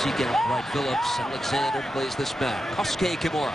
seek out Wright Phillips. Alexander plays this back. Kosuke Kimura.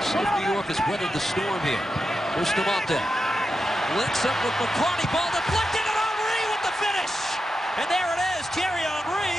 If New York has weathered the storm here. Bustamante links up with McCarty. Ball deflected and Henry with the finish. And there it is, Thierry Henry.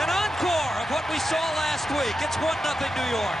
An encore of what we saw last week. It's 1-0 New York.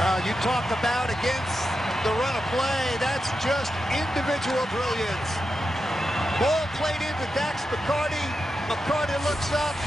Uh, you talk about against the run of play. That's just individual brilliance. Played into Dax McCarty. McCarty looks up.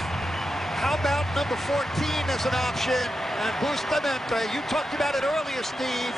How about number 14 as an option? And Bustamante, you talked about it earlier, Steve.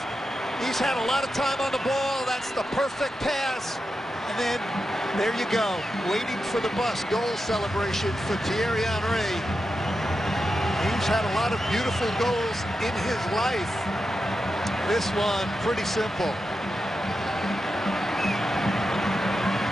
He's had a lot of time on the ball. That's the perfect pass. And then there you go, waiting for the bus goal celebration for Thierry Henry. He's had a lot of beautiful goals in his life. This one, pretty simple.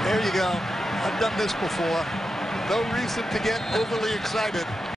There you go. I've done this before. No reason to get overly excited.